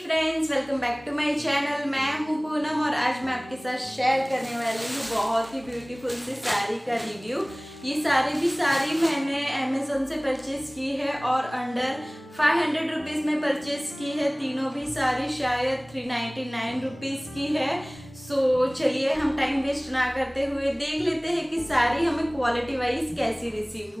Friends welcome back to my channel मैं हूँ पूनम और आज मैं आपके साथ शेयर करने वाली हूँ बहुत ही ब्यूटीफुल सी साड़ी का रिव्यू ये सारी भी साड़ी मैंने अमेजोन से परचेज की है और अंडर फाइव हंड्रेड रुपीज़ में परचेज की है। तीनों भी साड़ी शायद थ्री नाइन्टी नाइन रुपीज़ की है। सो so, चलिए हम टाइम वेस्ट ना करते हुए देख लेते हैं कि साड़ी हमें क्वालिटी वाइज कैसी रिसीव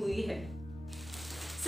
हुई है।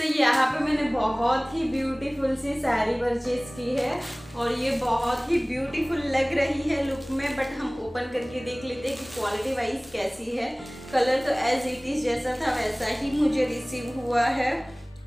सो so, यहाँ पे मैंने बहुत ही ब्यूटीफुल सी साड़ी परचेज की है और ये बहुत ही ब्यूटीफुल लग रही है लुक में बट हम ओपन करके देख लेते हैं कि क्वालिटी वाइज कैसी है। कलर तो एज इट इज़ जैसा था वैसा ही मुझे रिसीव हुआ है।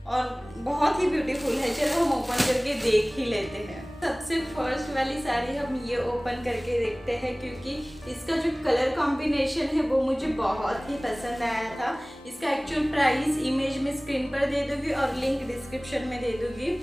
और बहुत ही ब्यूटीफुल है। चलो हम ओपन करके देख ही लेते हैं। सबसे फ़र्स्ट वाली साड़ी हम ये ओपन करके देखते हैं क्योंकि इसका जो कलर कॉम्बिनेशन है वो मुझे बहुत ही पसंद आया था। इसका एक्चुअल प्राइस इमेज में स्क्रीन पर दे दूँगी और लिंक डिस्क्रिप्शन में दे दूँगी।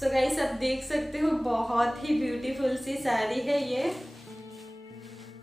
सो गाइस आप देख सकते हो, बहुत ही ब्यूटीफुल सी साड़ी है ये।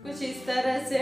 कुछ इस तरह से।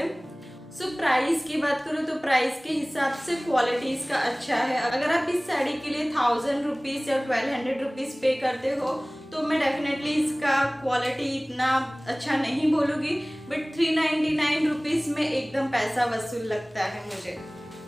सो so, प्राइस की बात करो तो प्राइस के हिसाब से क्वालिटी इसका अच्छा है। अगर आप इस साड़ी के लिए थाउज़ेंड रुपीज़ या ट्वेल्व हंड्रेड रुपीज़ पे करते हो तो मैं डेफिनेटली इसका क्वालिटी इतना अच्छा नहीं बोलूँगी but three ninety nine rupees में एकदम पैसा वसूल लगता है मुझे।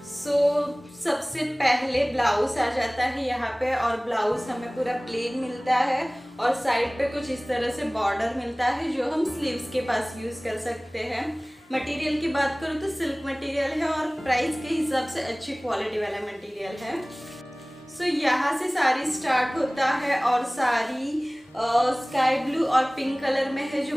सो so, सबसे पहले ब्लाउज आ जाता है यहाँ पे और ब्लाउज हमें पूरा प्लेन मिलता है और साइड पे कुछ इस तरह से बॉर्डर मिलता है जो हम स्लीव्स के पास यूज़ कर सकते हैं। मटेरियल की बात करूँ तो सिल्क मटेरियल है और प्राइस के हिसाब से अच्छी क्वालिटी वाला मटेरियल है। सो so, यहाँ से साड़ी स्टार्ट होता है और साड़ी स्काई ब्लू और पिंक कलर में है जो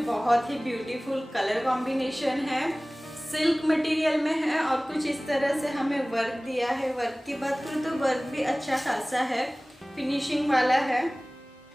बहुत ही ब्यूटीफुल कलर कॉम्बिनेशन है। सिल्क मटेरियल में है और कुछ इस तरह से हमें वर्क दिया है। वर्क की बात करूँ तो वर्क भी अच्छा खासा है। फिनिशिंग वाला है।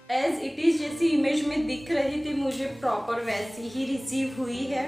एज इट इज़ जैसी इमेज में दिख रही थी मुझे प्रॉपर वैसी ही रिसीव हुई है।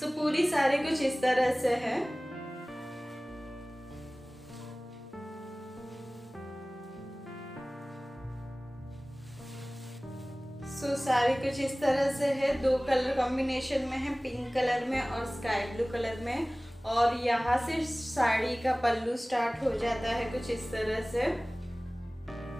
सो पूरी सारी कुछ इस तरह से है। सो so, सारे कुछ इस तरह से है। दो कलर कॉम्बिनेशन में है पिंक कलर में और स्काई ब्लू कलर में। और यहाँ से साड़ी का पल्लू स्टार्ट हो जाता है कुछ इस तरह से।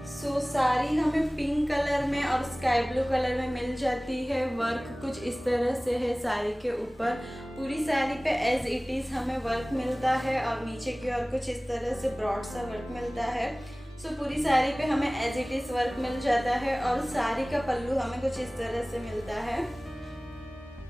सो so, साड़ी हमें पिंक कलर में और स्काई ब्लू कलर में मिल जाती है। वर्क कुछ इस तरह से है साड़ी के ऊपर। पूरी साड़ी पे एज इट इज़ हमें वर्क मिलता है और नीचे की ओर कुछ इस तरह से ब्रॉड सा वर्क मिलता है। सो so, पूरी साड़ी पे हमें एज इट इज़ वर्क मिल जाता है और साड़ी का पल्लू हमें कुछ इस तरह से मिलता है।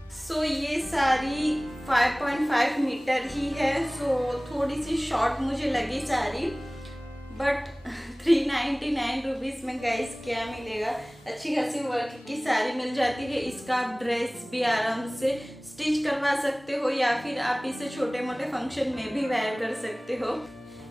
सो so, ये साड़ी 5.5 मीटर ही है। सो so, थोड़ी सी शॉर्ट मुझे लगी sari but three ninety nine rupees में गैस क्या मिलेगा? अच्छी खासी वर्क की साड़ी मिल जाती है। इसका आप ड्रेस भी आराम से स्टिच करवा सकते हो या फिर आप इसे छोटे मोटे फ़ंक्शन में भी वेयर कर सकते हो।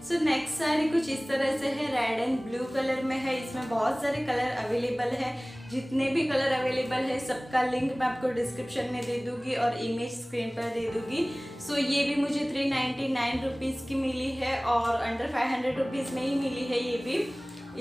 सो नेक्स्ट साड़ी कुछ इस तरह से है रेड एंड ब्लू कलर में है। इसमें बहुत सारे कलर अवेलेबल है। जितने भी कलर अवेलेबल है सबका लिंक मैं आपको डिस्क्रिप्शन में दे दूँगी और इमेज स्क्रीन पर दे दूँगी। सो so, ये भी मुझे थ्री नाइन्टी नाइन रुपीज़ की मिली है और अंडर फाइव हंड्रेड रुपीज़ में ही मिली है ये भी।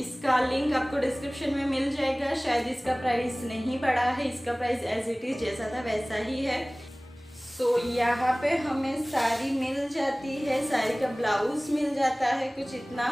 इसका लिंक आपको डिस्क्रिप्शन में मिल जाएगा। शायद इसका प्राइस नहीं बढ़ा है। इसका प्राइस एज इट इज़ जैसा था वैसा ही है। सो so, यहाँ पे हमें साड़ी मिल जाती है साड़ी का ब्लाउज मिल जाता है कुछ इतना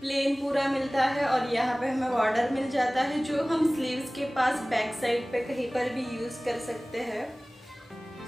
प्लेन पूरा मिलता है और यहाँ पे हमें बॉर्डर मिल जाता है जो हम स्लीव्स के पास बैक साइड पे कहीं पर भी यूज़ कर सकते हैं।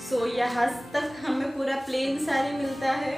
सो so, यहाँ तक हमें पूरा प्लेन साड़ी मिलता है।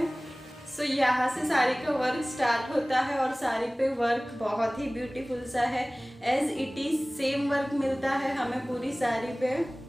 सो so, यहाँ से साड़ी का वर्क स्टार्ट होता है और साड़ी पे वर्क बहुत ही ब्यूटीफुल सा है। As it is same work मिलता है हमें पूरी साड़ी पे।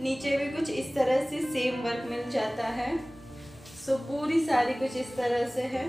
नीचे भी कुछ इस तरह से सेम वर्क मिल जाता है। सो पूरी साड़ी कुछ इस तरह से है।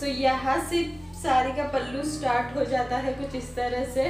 सो यहाँ से साड़ी का पल्लू स्टार्ट हो जाता है कुछ इस तरह से।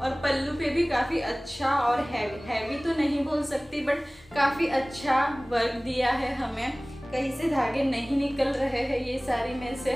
और पल्लू पे भी काफ़ी अच्छा और हैवी हैवी तो नहीं बोल सकती बट काफ़ी अच्छा वर्क दिया है हमें। कहीं से धागे नहीं निकल रहे हैं ये साड़ी में से।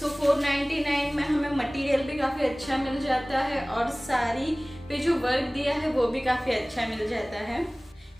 सो फोर नाइन्टी नाइन में हमें मटेरियल भी काफ़ी अच्छा मिल जाता है और साड़ी पे जो वर्क दिया है वो भी काफ़ी अच्छा मिल जाता है।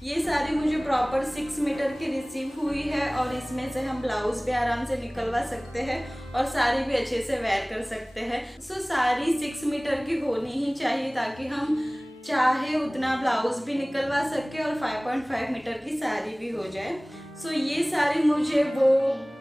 ये साड़ी मुझे प्रॉपर सिक्स मीटर की रिसीव हुई है और इसमें से हम ब्लाउज भी आराम से निकलवा सकते हैं और साड़ी भी अच्छे से वेयर कर सकते हैं। So so, sari six metre की होनी ही चाहिए ताकि हम चाहे उतना ब्लाउज भी निकलवा सके और 5.5 मीटर की साड़ी भी हो जाए। सो so, ये साड़ी मुझे वो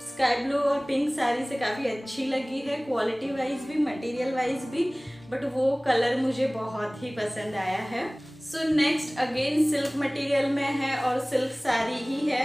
स्काई ब्लू और पिंक साड़ी से काफ़ी अच्छी लगी है। क्वालिटी वाइज भी मटेरियल वाइज भी बट वो कलर मुझे बहुत ही पसंद आया है। So next again silk material में है और सिल्क साड़ी ही है।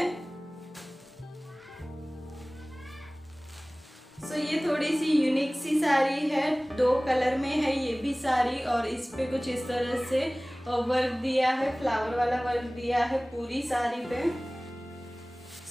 सो so, ये थोड़ी सी यूनिक सी साड़ी है। दो कलर में है ये भी साड़ी और इस पे कुछ इस तरह से वर्क दिया है फ्लावर वाला वर्क दिया है पूरी साड़ी पे।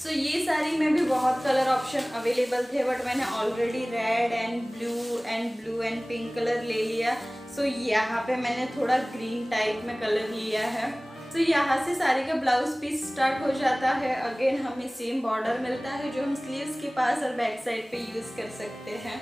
सो so, ये साड़ी में भी बहुत कलर ऑप्शन अवेलेबल थे बट मैंने already red and blue and blue and pink colour ले लिया। सो so, यहाँ पे मैंने थोड़ा ग्रीन टाइप में कलर लिया है। सो so, यहाँ से साड़ी का ब्लाउज पीस स्टार्ट हो जाता है। अगेन हमें सेम बॉर्डर मिलता है जो हम स्लीव्स के पास और बैक साइड पे यूज़ कर सकते हैं।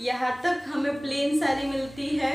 यहाँ तक हमें प्लेन साड़ी मिलती है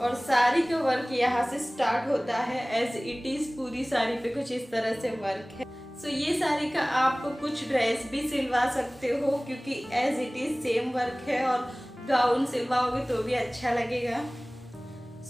और साड़ी का वर्क यहाँ से स्टार्ट होता है। एज इट इज़ पूरी साड़ी पे कुछ इस तरह से वर्क है। सो ये साड़ी का आप कुछ ड्रेस भी सिलवा सकते हो क्योंकि as it is same work है और गाउन सिलवाओगे तो भी अच्छा लगेगा।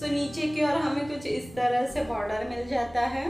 सो नीचे की ओर हमें कुछ इस तरह से बॉर्डर मिल जाता है।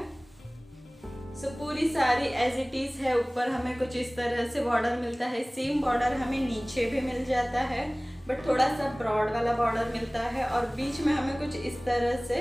सो पूरी साड़ी एज इट इज़ है, ऊपर हमें कुछ इस तरह से बॉर्डर मिलता है। सेम बॉर्डर हमें नीचे भी मिल जाता है बट थोड़ा सा ब्रॉड वाला बॉर्डर मिलता है और बीच में हमें कुछ इस तरह से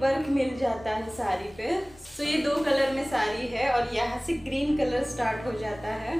वर्क मिल जाता है साड़ी पे। सो so, ये दो कलर में साड़ी है और यहाँ से ग्रीन कलर स्टार्ट हो जाता है।